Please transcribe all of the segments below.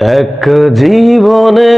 এক জীবনে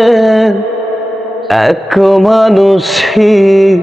এক মানুষই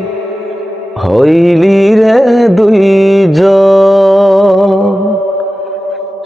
হইলি রে দুইজন।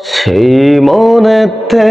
সেই মনেতে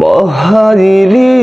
বহাইলি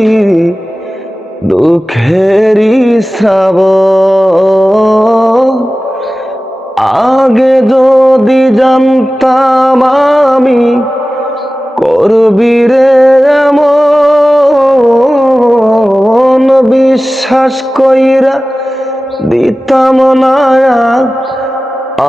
দুঃখেরই শ্রাবণ। আগে যদি জানতাম আমি করবি রে এমন বিশ্বাস কইরা দিতাম না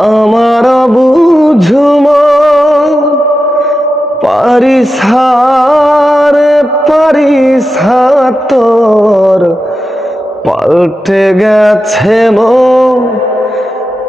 আমার বুঝুম পারিসারে পারিসা তোর পাল্টে গেছে মন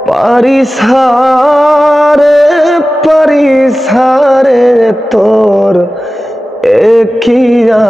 পারিসারে পারিসারে তোর একই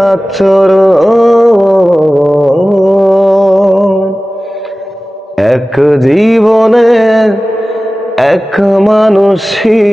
আচর। এক জীবনে এক মানুষই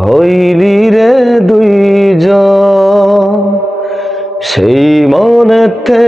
হইলি রে দুইজন। সেই মনেতে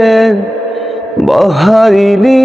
বহাইলি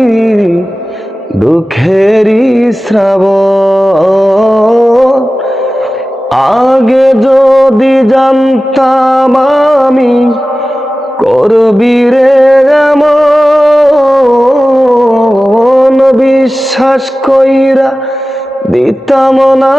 দুঃখেরই শ্রাবণ। আগে যদি জানতাম আমি করবি রে এমন বিশ্বাস কইরা দিতাম না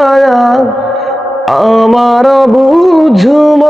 আমার বুঝুম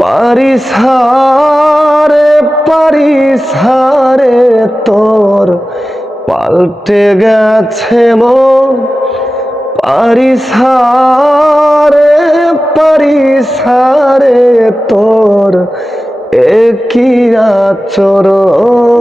পারিসারে পারিসারে তোর পাল্টে গেছে মন। পারিসারে পারিসারে তোর একই আচরণ।